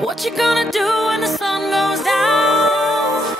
What you gonna do when the sun goes down?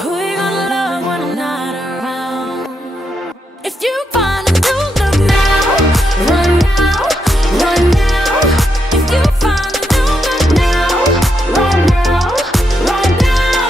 Who you gonna love when I'm not around? If you find a new look now, run now, run now. If you find a new look now, run now, run now.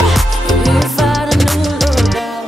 If you find a new look now,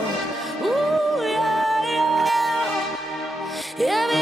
ooh yeah yeah. If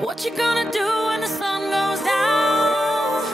what you gonna do when the sun goes down?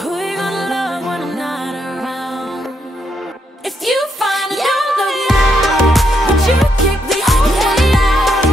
Who you gonna love when I'm not around? If you find a new look now, would you kick the old out?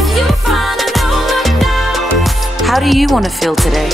If you find a new look now, How do you want to feel today?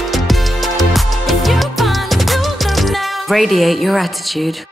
if you find a new look now. Radiate your attitude.